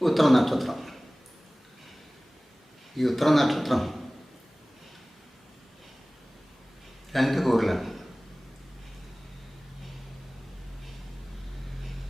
ഉത്തര നക്ഷത്രം ഈ ഉത്തര നക്ഷത്രം രണ്ട് കൂറിലാണ്.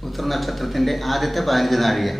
ഉത്തര നക്ഷത്രത്തിന്റെ ആദ്യത്തെ പതിനഞ്ച് നാഴിക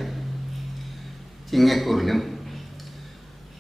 ചിങ്ങക്കൂറിലും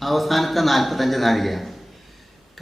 അവസാനത്തെ നാൽപ്പത്തഞ്ച് നാഴിക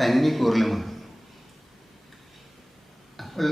കന്നിക്കൂറിലുമാണ്. അപ്പോൾ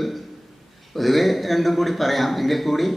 പൊതുവെ രണ്ടും കൂടി പറയാം. എങ്കിൽ കൂടി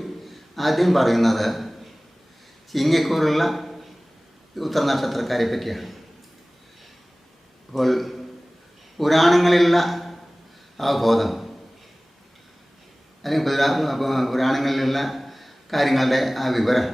ആദ്യം പറയുന്നത് ചിങ്ങക്കൂറുള്ള ഉത്തര നക്ഷത്രക്കാരെ പറ്റിയാണ് അപ്പോൾ പുരാണങ്ങളിലുള്ള ആ ബോധം അല്ലെങ്കിൽ പുരാണങ്ങളിലുള്ള കാര്യങ്ങളുടെ ആ വിവരം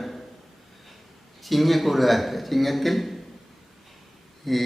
ചിങ്ങക്കൂറുകാർക്ക് ചിങ്ങത്തിൽ ഈ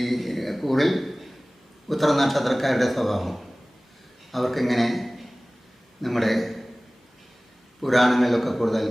കൂറിൽ ഉത്തര നക്ഷത്രക്കാരുടെ സ്വഭാവം അവർക്കിങ്ങനെ നമ്മുടെ പുരാണങ്ങളിലൊക്കെ കൂടുതൽ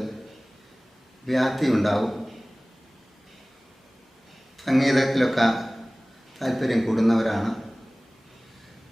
വ്യാപ്തി ഉണ്ടാവും സംഗീതത്തിലൊക്കെ താല്പര്യം കൂടുന്നവരാണ്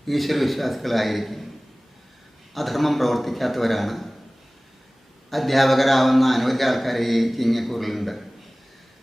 ഈശ്വര വിശ്വാസികളായിരിക്കും. അധർമ്മം പ്രവർത്തിക്കാത്തവരാണ്. അധ്യാപകരാവുന്ന അനവധി ആൾക്കാർ ഈ ചിങ്ങക്കൂറിലുണ്ട്.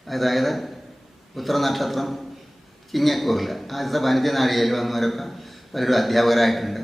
അതായത് ഉത്തരനക്ഷത്രം ചിങ്ങക്കൂറിൽ ആദ്യത്തെ പതിനഞ്ച് നാഴികയിൽ വന്നവരൊക്കെ പലരും അധ്യാപകരായിട്ടുണ്ട്.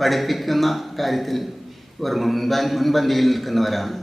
പഠിപ്പിക്കുന്ന കാര്യത്തിൽ ഇവർ മുൻപ മുൻപന്തിയിൽ നിൽക്കുന്നവരാണ്.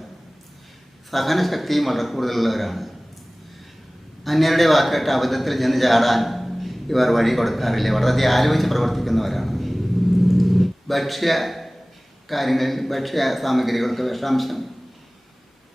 സഹനശക്തിയും വളരെ കൂടുതലുള്ളവരാണ്. അന്യരുടെ വാക്കേട്ട് അബദ്ധത്തിൽ ചെന്ന് ചാടാൻ ഇവർ വഴി കൊടുക്കാറില്ല. വളരെ ആലോചിച്ച് പ്രവർത്തിക്കുന്നവരാണ്. ഭക്ഷ്യ കാര്യങ്ങളിൽ ഭക്ഷ്യ സാമഗ്രികൾക്ക് വിഷാംശം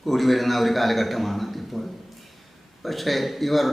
കൂടി വരുന്ന ഒരു കാലഘട്ടമാണ് ഇപ്പോൾ. പക്ഷേ ഇവർ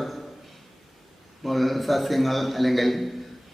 സസ്യങ്ങൾ അല്ലെങ്കിൽ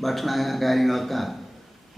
ഭക്ഷണ കാര്യങ്ങളൊക്കെ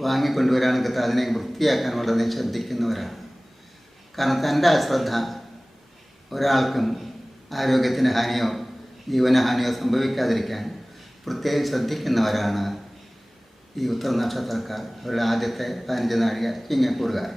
വാങ്ങിക്കൊണ്ടുവരാണെങ്കിൽ അതിനെ വൃത്തിയാക്കാൻ വളരെ ശ്രദ്ധിക്കുന്നവരാണ് കാരണം തന്റെ അശ്രദ്ധ ഒരാൾക്കും ആരോഗ്യത്തിന് ഹാനിയോ ജീവനഹാനിയോ സംഭവിക്കാതിരിക്കാൻ പ്രത്യേകം ശ്രദ്ധിക്കുന്നവരാണ് ഈ ഉത്തര നക്ഷത്രക്കാർ. അവരുടെ ആദ്യത്തെ പതിനഞ്ച് നാഴിക ചിങ്ങക്കൂറുകാർ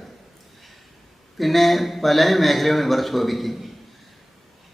പിന്നെ പല മേഖലകളും ഇവർ ശോഭിക്കും.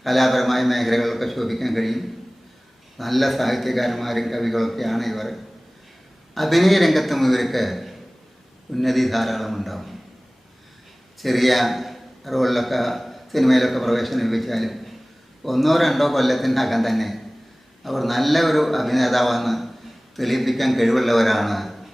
കലാപരമായ മേഖലകളൊക്കെ ശോഭിക്കാൻ കഴിയും. നല്ല സാഹിത്യകാരന്മാരും കവികളൊക്കെയാണ് ഇവർ. അഭിനയ രംഗത്തും ഇവർക്ക് ഉന്നതി ധാരാളം ഉണ്ടാവും ചെറിയ റോളിലൊക്കെ സിനിമയിലൊക്കെ പ്രവേശനം ലഭിച്ചാലും ഒന്നോ രണ്ടോ കൊല്ലത്തിനകം തന്നെ അവർ നല്ല ഒരു അഭിനേതാവെന്ന് തെളിയിപ്പിക്കാൻ കഴിവുള്ളവരാണ്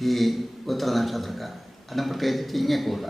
ഈ ഉത്തര നക്ഷത്രക്കാർ അതും പ്രത്യേകിച്ച് ചിങ്ങക്കൂട.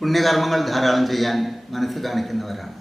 പുണ്യകർമ്മങ്ങൾ ധാരാളം ചെയ്യാൻ മനസ്സ് കാണിക്കുന്നവരാണ്.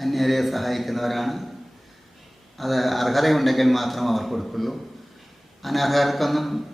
അന്യരെ സഹായിക്കുന്നവരാണ്. അത് അർഹതയുണ്ടെങ്കിൽ മാത്രം അവർ കൊടുക്കുള്ളൂ. അനർഹർക്കൊന്നും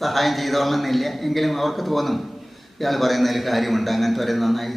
സഹായം ചെയ്തോളണമെന്നില്ല. എങ്കിലും അവർക്ക് തോന്നും ഇയാൾ പറയുന്നതിൽ കാര്യമുണ്ട്. അങ്ങനത്തെ വരെ നന്നായി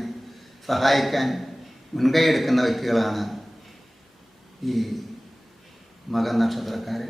സഹായിക്കാൻ മുൻകൈ എടുക്കുന്ന വ്യക്തികളാണ് ഈ മകൻ നക്ഷത്രക്കാർ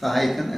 സഹായിക്കുന്ന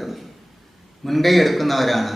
മുൻകൈ എടുക്കുന്നവരാണ്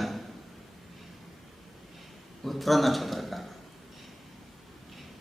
ഉത്ര നക്ഷത്രക്കാർ.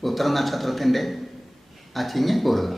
ഉത്ര നക്ഷത്രത്തിന്റെ ആ ചിങ്ങക്കൂറുകൾ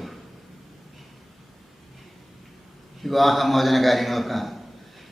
വിവാഹമോചന കാര്യങ്ങളൊക്കെ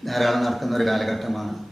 ധാരാളം നടക്കുന്ന ഒരു കാലഘട്ടമാണ്.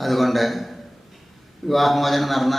അതുകൊണ്ട് വിവാഹമോചനം നടന്ന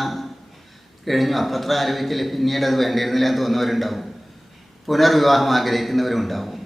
കഴിഞ്ഞു. അപ്പത്ര ആലോചിക്കില്ല പിന്നീട് അത് വേണ്ടിയിരുന്നില്ല എന്ന് തോന്നുന്നവരുണ്ടാവും. പുനർവിവാഹം ആഗ്രഹിക്കുന്നവരും ഉണ്ടാവും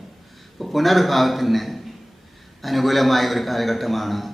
അപ്പോൾ പുനർവിവാഹത്തിന് അനുകൂലമായ ഒരു കാലഘട്ടമാണ്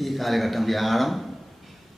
ഈ കാലഘട്ടം. വ്യാഴം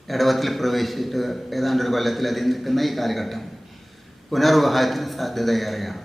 ഇടവത്തിൽ പ്രവേശിച്ചിട്ട് ഏതാണ്ട് ഒരു കൊല്ലത്തിലധികം നിൽക്കുന്ന ഈ കാലഘട്ടം പുനർവിവാഹത്തിന് സാധ്യതയേറെയാണ്.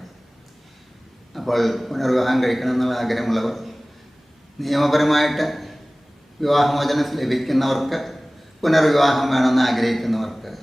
അപ്പോൾ പുനർവിവാഹം കഴിക്കണം എന്നുള്ള ആഗ്രഹമുള്ളവർ നിയമപരമായിട്ട് വിവാഹമോചനം ലഭിക്കുന്നവർക്ക് പുനർവിവാഹം വേണമെന്ന് ആഗ്രഹിക്കുന്നവർക്ക്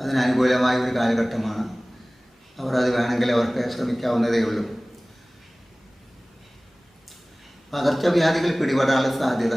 അതിനനുകൂലമായ ഒരു കാലഘട്ടമാണ്. അവർ അത് വേണമെങ്കിൽ അവർക്ക് ശ്രമിക്കാവുന്നതേ ഉള്ളൂ. പകർച്ചവ്യാധികൾ പിടിപെടാനുള്ള സാധ്യത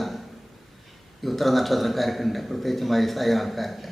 ഈ ഉത്തര നക്ഷത്രക്കാർക്കുണ്ട് പ്രത്യേകിച്ചും വയസ്സായ ആൾക്കാർക്ക്.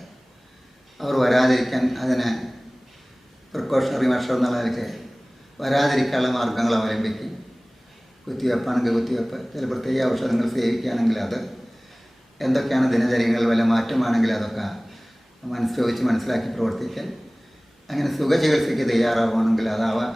അവർ വരാതിരിക്കാൻ അതിന് പ്രിക്കോഷണറി മെഷർ എന്നുള്ള നിലയ്ക്ക് വരാതിരിക്കാനുള്ള മാർഗങ്ങൾ അവലംബിക്കും. കുത്തിവെപ്പാണെങ്കിൽ കുത്തിവെപ്പ് ചില പ്രത്യേക ഔഷധങ്ങൾ സേവിക്കുകയാണെങ്കിൽ അത്. എന്തൊക്കെയാണ് ദിനചര്യങ്ങൾ വല്ല മാറ്റമാണെങ്കിൽ അതൊക്കെ മനസ്സിലോചിച്ച് മനസ്സിലാക്കി പ്രവർത്തിക്കൽ. അങ്ങനെ സുഖചികിത്സയ്ക്ക് തയ്യാറാവുകയാണെങ്കിൽ അതാവാം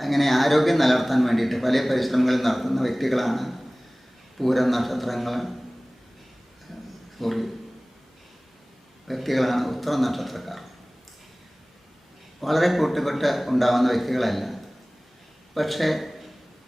അങ്ങനെ ആരോഗ്യം നിലനിർത്താൻ വേണ്ടിയിട്ട് പല പരിശ്രമങ്ങളും നടത്തുന്ന വ്യക്തികളാണ്. പൂരം നക്ഷത്രങ്ങൾ സോറി വ്യക്തികളാണ് ഉത്തര നക്ഷത്രക്കാർ. വളരെ കൂട്ടുകെട്ട് ഉണ്ടാവുന്ന വ്യക്തികളല്ല. പക്ഷേ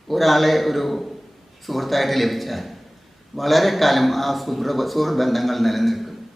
ഒരാളെ ഒരു സുഹൃത്തായിട്ട് ലഭിച്ചാൽ വളരെ കാലം ആ സുഹൃ സുഹൃത്ത് ബന്ധങ്ങൾ നിലനിൽക്കും.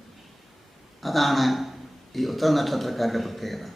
അതാണ് ഈ ഉത്തര നക്ഷത്രക്കാരുടെ പ്രത്യേകത.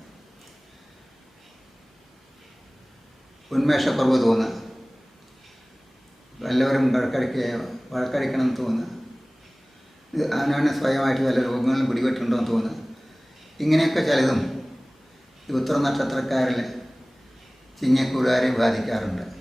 ഉന്മേഷക്കുറവ് തോന്നുക. വല്ലവരും വഴക്കടിക്കുക വഴക്കടിക്കണം എന്ന് തോന്നുക. അവനവനെ സ്വയമായിട്ട് വല്ല രോഗങ്ങളും പിടിപെട്ടുണ്ടോ എന്ന് തോന്നുക. ഇങ്ങനെയൊക്കെ ചിലതും ഈ ഉത്തര നക്ഷത്രക്കാരിൽ ചിങ്ങക്കൂടുകാരെ ബാധിക്കാറുണ്ട്.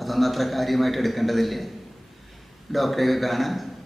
അതൊന്നും അത്ര കാര്യമായിട്ട് എടുക്കേണ്ടതില്ലേ. ഡോക്ടറെയൊക്കെ കാണാം.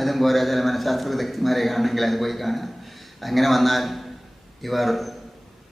അതും പോരാ ചില മനഃശാസ്ത്ര വിദഗ്ധന്മാരെ കാണണമെങ്കിൽ അത് പോയി കാണാം. അങ്ങനെ വന്നാൽ ഇവർ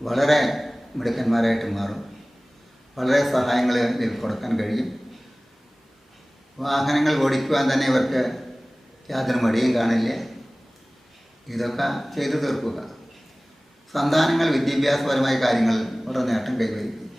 വളരെ മിടുക്കന്മാരായിട്ട് മാറും. വളരെ സഹായങ്ങൾ കൊടുക്കാൻ കഴിയും. വാഹനങ്ങൾ ഓടിക്കുവാൻ തന്നെ ഇവർക്ക് യാതൊരു മടിയും കാണില്ല. ഇതൊക്കെ ചെയ്തു തീർക്കുക. സന്താനങ്ങൾ വിദ്യാഭ്യാസപരമായ കാര്യങ്ങൾ വളരെ നേട്ടം കൈവരിക്കും.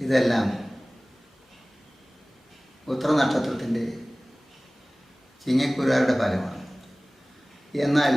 ഇതെല്ലാം ഉത്തര നക്ഷത്രത്തിന്റെ ചിങ്ങക്കൂറുകാരുടെ ഫലമാണ്. എന്നാൽ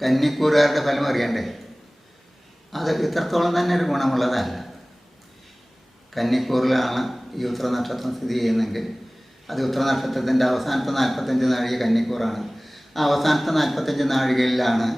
കന്നിക്കൂരാരുടെ ഫലം അറിയണ്ടേ? അത് ഇത്രത്തോളം തന്നെ ഒരു ഗുണമുള്ളതല്ല. കന്നിക്കൂറിലാണ് ഈ ഉത്തര നക്ഷത്രം സ്ഥിതി ചെയ്യുന്നതെങ്കിൽ അത് ഉത്തര നക്ഷത്രത്തിന്റെ അവസാനത്തെ നാൽപ്പത്തഞ്ച് നാഴിക കന്നിക്കൂറാണ്. ആ അവസാനത്തെ നാൽപ്പത്തഞ്ച് നാഴികയിലാണ്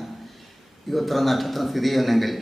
ഈ ഉത്തര നക്ഷത്രം സ്ഥിതി ചെയ്യുന്നെങ്കിൽ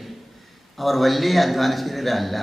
അവർ വലിയ അധ്വാനശീലരല്ല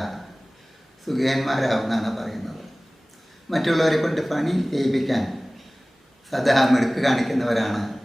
സുഖേന്മാരാകുമെന്നാണ് പറയുന്നത്. മറ്റുള്ളവരെ കൊണ്ട് പണി ചെയ്യിപ്പിക്കാൻ സദാ മെടുക്ക് കാണിക്കുന്നവരാണ്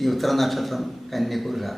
ഈ ഉത്തര നക്ഷത്രം കന്നിക്കൂറുകാർ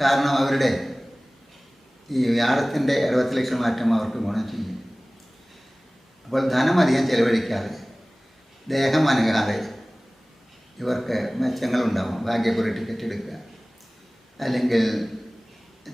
കാരണം അവരുടെ ഈ വ്യാഴത്തിന്റെ എഴുപത്തി ലക്ഷം മാറ്റം അവർക്ക് ഗുണം ചെയ്യും. അപ്പോൾ ധനം അധികം ചെലവഴിക്കാതെ ദേഹം അനങ്ങാതെ ഇവർക്ക് മെച്ചങ്ങളുണ്ടാവും. ഭാഗ്യക്കുറി ടിക്കറ്റ് എടുക്കുക. അല്ലെങ്കിൽ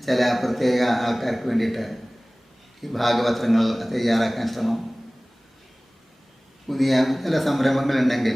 ചില പ്രത്യേക ആൾക്കാർക്ക് വേണ്ടിയിട്ട് ഈ ഭാഗപത്രങ്ങൾ തയ്യാറാക്കാൻ ശ്രമം പുതിയ ചില സംരംഭങ്ങളുണ്ടെങ്കിൽ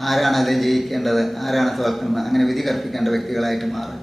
ആരാണ് അതിൽ ജയിക്കേണ്ടത്? ആരാണ് തോൽക്കുന്നത് അങ്ങനെ വിധി കൽപ്പിക്കേണ്ട വ്യക്തികളായിട്ട് മാറും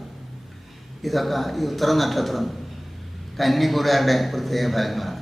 ഇതൊക്കെ ഈ ഉത്തര നക്ഷത്രം കന്നിക്കൂറുകാരുടെ പ്രത്യേക ഫലങ്ങളാണ്.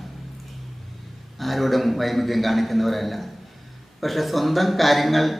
ആരോടും വൈമുഖ്യം കാണിക്കുന്നവരല്ല. പക്ഷെ സ്വന്തം കാര്യങ്ങൾ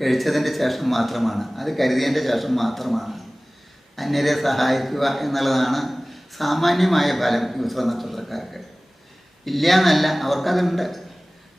കഴിച്ചതിന്റെ ശേഷം മാത്രമാണ്. അത് കരുതിയതിന്റെ ശേഷം മാത്രമാണ്. അന്യരെ സഹായിക്കുക എന്നുള്ളതാണ് സാമാന്യമായ ഫലം ഈ ഉത്തര നക്ഷത്രക്കാർക്ക്. ഇല്ല എന്നല്ല അവർക്കതുണ്ട്.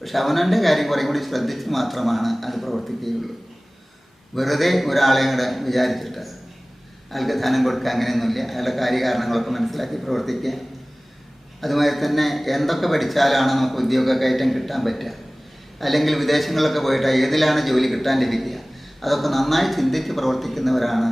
പക്ഷെ അവനവന്റെ കാര്യം കുറേ കൂടി ശ്രദ്ധിച്ച് മാത്രമാണ് അത് പ്രവർത്തിക്കുകയുള്ളൂ. വെറുതെ ഒരാളെ കൂടെ വിചാരിച്ചിട്ട് അയാൾക്ക് ധനം കൊടുക്കുക അങ്ങനെയൊന്നുമില്ല. അയാളുടെ കാര്യകാരണങ്ങളൊക്കെ മനസ്സിലാക്കി പ്രവർത്തിക്കുക. അതുമാതിരി തന്നെ എന്തൊക്കെ പഠിച്ചാലാണ് നമുക്ക് ഉദ്യോഗ കയറ്റം കിട്ടാൻ പറ്റുക? അല്ലെങ്കിൽ വിദേശങ്ങളിലൊക്കെ പോയിട്ട് ഏതിലാണ് ജോലി കിട്ടാൻ ലഭിക്കുക? അതൊക്കെ നന്നായി ചിന്തിച്ച് പ്രവർത്തിക്കുന്നവരാണ്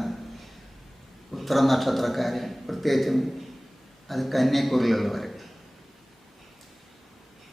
ഉത്തര നക്ഷത്രക്കാർ പ്രത്യേകിച്ചും അത് കന്യാക്കൂറിലുള്ളവർ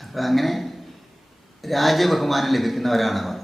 അപ്പോൾ അങ്ങനെ രാജ്യബഹുമാനം ലഭിക്കുന്നവരാണ് അവർ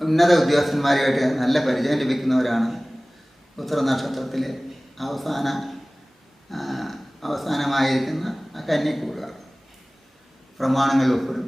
ഉന്നത ഉദ്യോഗസ്ഥന്മാരുമായിട്ട് നല്ല പരിചയം ലഭിക്കുന്നവരാണ് ഉത്തര നക്ഷത്രത്തിലെ അവസാന അവസാനമായിരിക്കുന്ന ആ കന്യക്കൂറുകാർ പ്രമാണങ്ങൾ ഉൾപ്പെടും.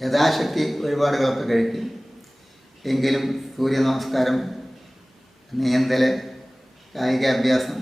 യഥാശക്തി വഴിപാടുകളൊക്കെ കഴിക്കും. എങ്കിലും സൂര്യ നമസ്കാരം നീന്തൽ കായികാഭ്യാസം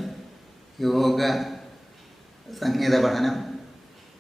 യോഗ സംഗീത പഠനം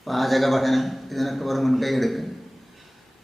പാചക പഠനം ഇതിനൊക്കെ ഇവർ മുൻകൈ എടുക്കും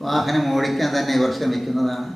വാഹനം ഓടിക്കാൻ തന്നെ ഇവർ ശ്രമിക്കുന്നതാണ്.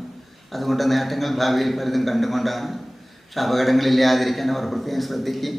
അതുകൊണ്ട് നേട്ടങ്ങൾ ഭാവിയിൽ പലതും കണ്ടുകൊണ്ടാണ്. പക്ഷെ അപകടങ്ങളില്ലാതിരിക്കാൻ അവർ പ്രത്യേകം ശ്രദ്ധിക്കും.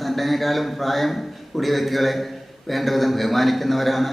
തന്റെക്കാളും പ്രായം കൂടിയ വ്യക്തികളെ വേണ്ട വിധം ബഹുമാനിക്കുന്നവരാണ്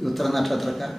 ഉത്തര നക്ഷത്രക്കാർ.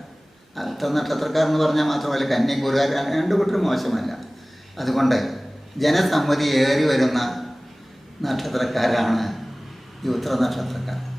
ഉത്തര നക്ഷത്രക്കാർ എന്ന് പറഞ്ഞാൽ മാത്രമല്ല കന്യക്കൂറുകാർ രണ്ടു കൂട്ടരും മോശമല്ല. അതുകൊണ്ട് ജനസമ്മതി ഏറി വരുന്ന നക്ഷത്രക്കാരാണ് ഈ ഉത്തര നക്ഷത്രക്കാർ.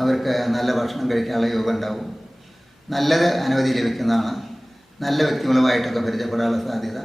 അവർക്ക് നല്ല ഭക്ഷണം കഴിക്കാനുള്ള യോഗം ഉണ്ടാവും നല്ലത് അനവധി ലഭിക്കുന്നതാണ്. നല്ല വ്യക്തികളുമായിട്ടൊക്കെ പരിചയപ്പെടാനുള്ള സാധ്യത.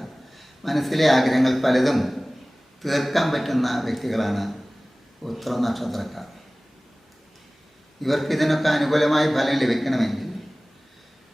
മനസ്സിലെ ആഗ്രഹങ്ങൾ പലതും തീർക്കാൻ പറ്റുന്ന വ്യക്തികളാണ് ഉത്തര നക്ഷത്രക്കാർ. ഇവർക്ക് ഇതിനൊക്കെ അനുകൂലമായ ഫലം ലഭിക്കണമെങ്കിൽ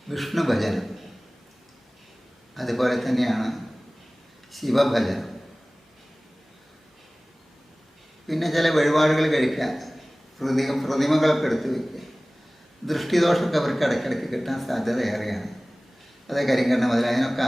വിഷ്ണു ഭജനം. അതുപോലെ തന്നെയാണ് ശിവഭജനം. പിന്നെ ചില വഴിപാടുകൾ കഴിക്കുക പ്രതി പ്രതിമകളൊക്കെ എടുത്ത് വയ്ക്കുക ദൃഷ്ടിദോഷമൊക്കെ അവർക്ക് ഇടയ്ക്കിടയ്ക്ക് കിട്ടാൻ സാധ്യത ഏറെയാണ് അതേ കരിങ്കണ്ണ മുതൽ അതിനൊക്കെ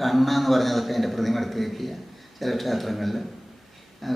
കണ്ണ എന്ന് പറഞ്ഞതൊക്കെ അതിന്റെ പ്രതിമ എടുത്ത് വയ്ക്കുക ചില ക്ഷേത്രങ്ങളിൽ.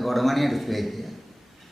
കുടമണി എടുത്ത് വയ്ക്കുക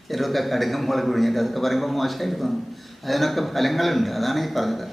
ചിലരൊക്കെ കടുങ്ങുമ്പോൾ കുഴിഞ്ഞിട്ട് അതൊക്കെ പറയുമ്പോൾ മോശമായിട്ട് തോന്നും. അതിനൊക്കെ ഫലങ്ങളുണ്ട്. അതാണ് ഈ പറഞ്ഞത്.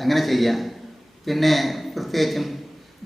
അങ്ങനെ ചെയ്യാം പിന്നെ പ്രത്യേകിച്ചും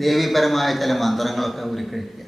ദേവീപരമായ ചില മന്ത്രങ്ങളൊക്കെ ഉരുക്കഴിക്കുക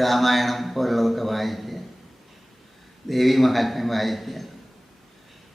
രാമായണം പോലുള്ളതൊക്കെ വായിക്കുക. ദേവി മഹാത്മ്യം വായിക്കുക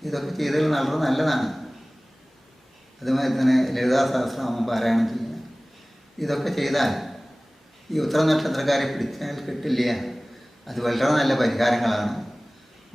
ഇതൊക്കെ ചെയ്തതിൽ വളരെ നല്ലതാണ്. അതുമാതിരി തന്നെ ലളിതാ സഹസ്രനാമം പാരായണം ചെയ്യുക. ഇതൊക്കെ ചെയ്താൽ ഈ ഉത്തര നക്ഷത്രക്കാരെ പിടിച്ചാൽ കിട്ടില്ല. അത് വളരെ നല്ല പരിഹാരങ്ങളാണ്.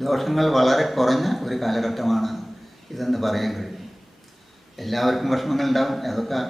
ദോഷങ്ങൾ വളരെ കുറഞ്ഞ ഒരു കാലഘട്ടമാണ് ഇതെന്ന് പറയാൻ കഴിയും. എല്ലാവർക്കും വിഷമങ്ങൾ ഉണ്ടാവും. അതൊക്കെ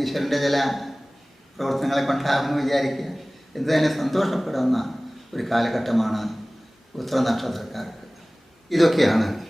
ഈശ്വരന്റെ ചില പ്രവർത്തനങ്ങളെ കൊണ്ടാകുമെന്ന് വിചാരിക്കുക. എന്ത് തന്നെ സന്തോഷപ്പെടുന്ന ഒരു കാലഘട്ടമാണ് ഉത്തര നക്ഷത്രക്കാർക്ക്. ഇതൊക്കെയാണ്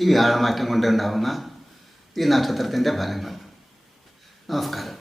ഈ വ്യാഴമാറ്റം കൊണ്ടുണ്ടാവുന്ന ഈ നക്ഷത്രത്തിന്റെ ഫലങ്ങൾ. നമസ്കാരം.